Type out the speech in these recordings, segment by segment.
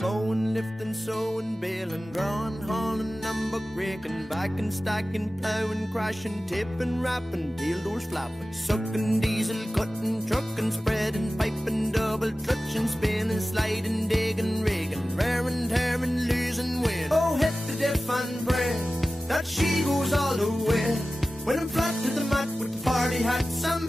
Mowing, lifting, sowing, baling, drawing, hauling, number breaking, backing, stacking, plowing, crashing, tipping, wrapping, deal doors flapping, sucking, diesel, cutting, trucking, spreading, piping, double clutching, spinning, sliding, digging, rigging, raring, tearing, losing wind. Oh, hit the diff and pray that she goes all the way. When I'm flat to the mat with the party hats, I'm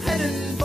heading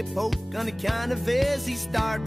of poke on a can of easy start.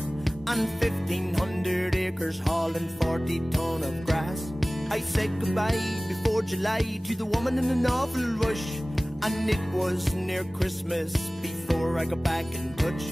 And 1500 acres hauling 40 ton of grass. I said goodbye before July to the woman in the novel rush. And it was near Christmas before I got back in touch.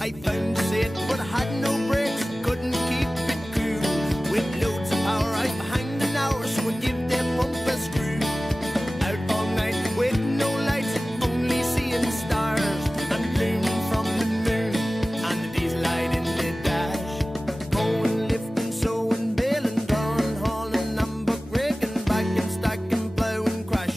I found it, but I had no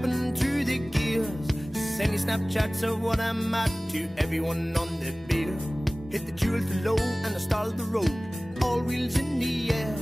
slapping through the gears. Sending Snapchats of what I'm at to everyone on the beer. Hit the jewels low and I started the road, all wheels in the air.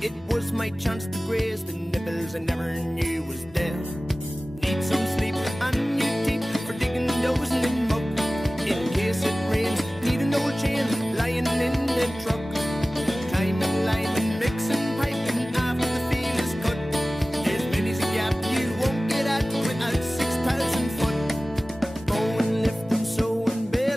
It was my chance to graze the nipples I never knew was there.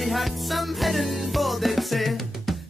Party hats, I'm heading for the say.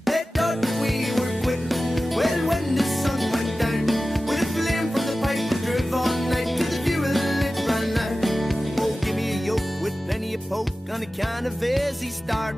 They thought we were quitting. Well, when the sun went down, with a flame from the pipe, we drove all night to the fuel it ran out. Oh, give me a yoke with plenty of poke on a can of easy start.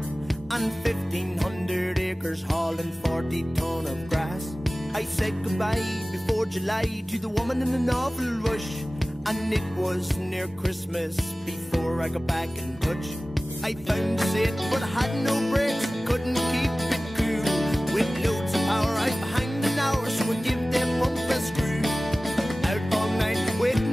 And 1500 acres hauling 40 ton of grass. I said goodbye before July to the woman in the novel rush. And it was near Christmas before I got back in touch. I found it, but had no brakes, couldn't